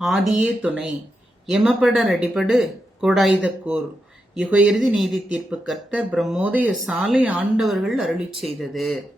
ஆதியே துணை. எமப்பட ரடிபடு கொடாய்தக்கூர். யுகையிறுதி நீதி தீர்ப்பு கர்த்தர் பிரம்மோதய சாலை ஆண்டவர்கள் அருளி செய்தது.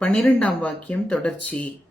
பன்னிரெண்டாம் வாக்கியம் தொடர்ச்சி.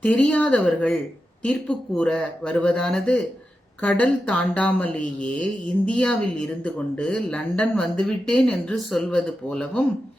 தெரியாதவர்கள் தீர்ப்பு கூற வருவதானது கடல் தாண்டாமலேயே இந்தியாவில் இருந்து கொண்டு லண்டன் வந்துவிட்டேன் என்று சொல்வது போலவும்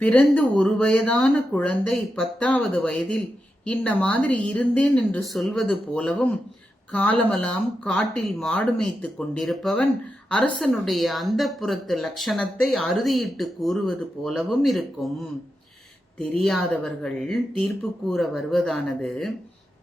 பிறந்து ஒரு வயதான குழந்தை பத்தாவது வயதில் இந்த மாதிரி இருந்தேன் என்று சொல்வது போலவும் காலமெல்லாம் காட்டில் மாடு மேய்த்து கொண்டிருப்பவன் அரசனுடைய அந்த புறத்து லட்சணத்தை அறுதியிட்டு கூறுவது போலவும் இருக்கும். தெரியாதவர்கள் தீர்ப்பு கூற வருவதானது.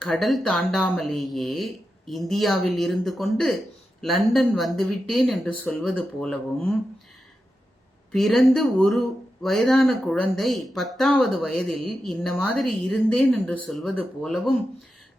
கடல் தாண்டாமலேயே இந்தியாவில் இருந்து கொண்டு லண்டன் வந்துவிட்டேன் என்று சொல்வது போலவும் பிறந்து ஒரு வயதான குழந்தை பத்தாவது வயதில் இந்த மாதிரி இருந்தேன் என்று சொல்வது போலவும்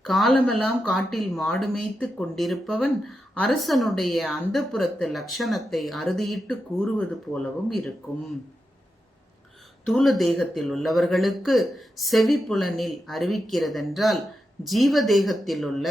காலமெல்லாம் காட்டில் மாடு மேய்த்து கொண்டிருப்பவன் அரசனுடைய அந்த புறத்து லட்சணத்தை அறுதியிட்டு கூறுவது போலவும் இருக்கும். தூல தேகத்தில் உள்ளவர்களுக்கு செவிப்புலனில் அறிவிக்கிறதென்றால் ஜீவ தேகத்தில் உள்ள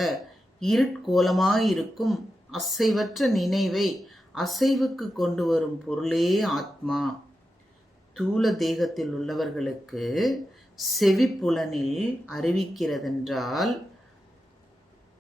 இருட்கோலமாயிருக்கும் அசைவற்ற நினைவை அசைவுக்கு கொண்டு வரும் பொருளே ஆத்மா. தூல தேகத்தில் உள்ளவர்களுக்கு செவிப்புலனில் அறிவிக்கிறதென்றால்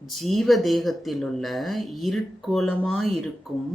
ஜீவ தேகத்தில் உள்ள இருட்கோலமாயிருக்கும்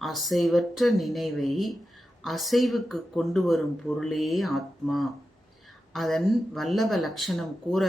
அசைவற்ற நினைவை அசைவுக்கு கொண்டு வரும் பொருளே ஆத்மா. அதன் வல்லவ லட்சணம் கூற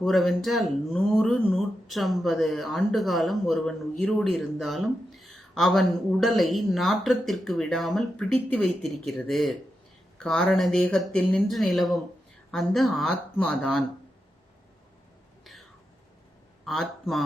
கூறவென்றால் நூறு நூற்றம்பது ஆண்டு காலம் ஒருவன் உயிரோடு இருந்தாலும் அவன் உடலை நாற்றத்திற்கு விடாமல் பிடித்து வைத்திருக்கிறது. காரண தேகத்தில் நின்று நிலவும் அந்த ஆத்மாதான். ஆத்மா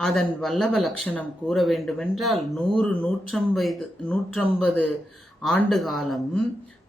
அதன் வல்லப லட்சணம் கூற வேண்டுமென்றால் நூறு நூற்றம்பது நூற்றம்பது ஆண்டு காலம்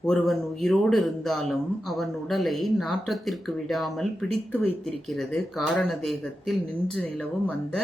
ஒருவன் உயிரோடு இருந்தாலும் அவன் உடலை நாற்றத்திற்கு விடாமல் பிடித்து வைத்திருக்கிறது. காரண தேகத்தில் நின்று நிலவும் அந்த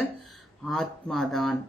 ஆத்மாதான்.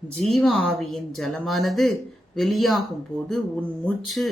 ஜீவ ஆவியின் ஜலமானது வெளியாகும் போது உன் மூச்சு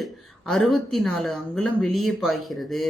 அறுபத்தி நாலு அங்குலம் வெளியே பாய்கிறது.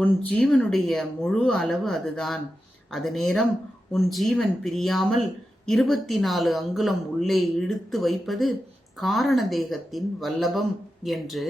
உன் ஜீவனுடைய முழு அளவு அதுதான். அது நேரம் உன் ஜீவன் பிரியாமல் இருபத்தி நாலு அங்குலம் உள்ளே இழுத்து வைப்பது காரண தேகத்தின் வல்லபம் என்று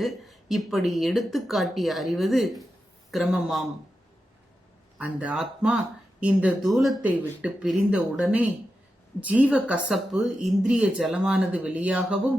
இப்படி எடுத்துக்காட்டி அறிவது கிரமமாம். அந்த ஆத்மா இந்த தூலத்தை விட்டு பிரிந்த உடனே ஜீவ கசப்பு இந்திரிய ஜலமானது வெளியாகவும்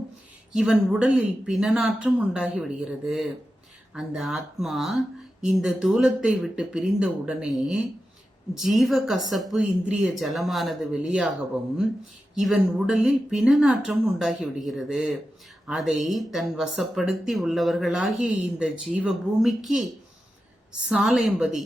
இவன் உடலில் பிணநாற்றம் உண்டாகி விடுகிறது அந்த ஆத்மா இந்த தூலத்தை விட்டு பிரிந்த உடனே ஜீவ கசப்பு இந்திரிய ஜலமானது வெளியாகவும் இவன் உடலில் பிணநாற்றம் உண்டாகி விடுகிறது அதை தன் வசப்படுத்தி உள்ளவர்களாகிய இந்த ஜீவ பூமிக்கு சாலையம்பதி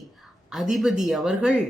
அதிபதி அவர்கள்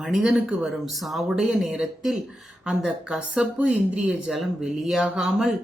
மனிதனுக்கு வரும் சாவுடைய நேரத்தில் அந்த கசப்பு இந்திரிய ஜலம் வெளியாகாமல்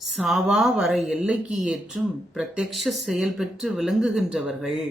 சாவா வர எல்லைக்கு ஏற்றும் பிரத்யக்ஷ செயல் பெற்று விளங்குகின்றவர்கள்.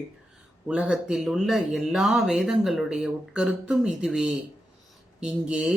உலகத்தில் உள்ள எல்லா வேதங்களுடைய உட்கருத்தும் இதுவே. இங்கே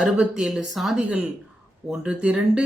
அறுபத்தேழு சாதிகள் ஒன்று திரண்டு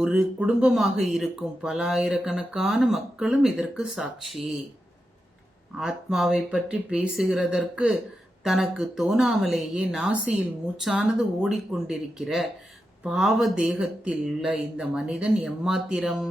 ஒரு குடும்பமாக இருக்கும் பல ஆயிரக்கணக்கான மக்களும் இதற்கு சாட்சி. ஆத்மாவை பற்றி பேசுகிறதற்கு தனக்கு தோணாமலேயே நாசியில் மூச்சானது ஓடிக்கொண்டிருக்கிற பாவ தேகத்தில் உள்ள இந்த மனிதன் எம்மாத்திரம்?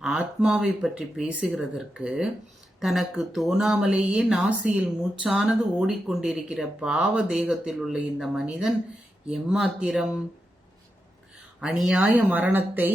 ஆத்மாவை பற்றி பேசுகிறதற்கு தனக்கு தோணாமலேயே நாசியில் மூச்சானது ஓடிக்கொண்டிருக்கிற பாவ தேகத்தில் உள்ள இந்த மனிதன் எம்மாத்திரம்? அநியாய மரணத்தை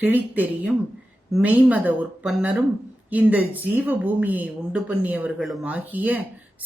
கிழித்தெறியும் மெய்மத உற்பன்னரும் இந்த ஜீவ பூமியை உண்டு பண்ணியவர்களும் ஆகிய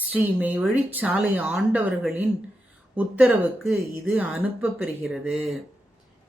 ஸ்ரீ மெய்வழி சாலை ஆண்டவர்களின் உத்தரவுக்கு இது அனுப்பப்பெறுகிறது.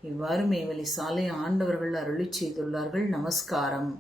இவ்வாறு மெய்வழி சாலை ஆண்டவர்கள் அருளி செய்துள்ளார்கள். நமஸ்காரம்.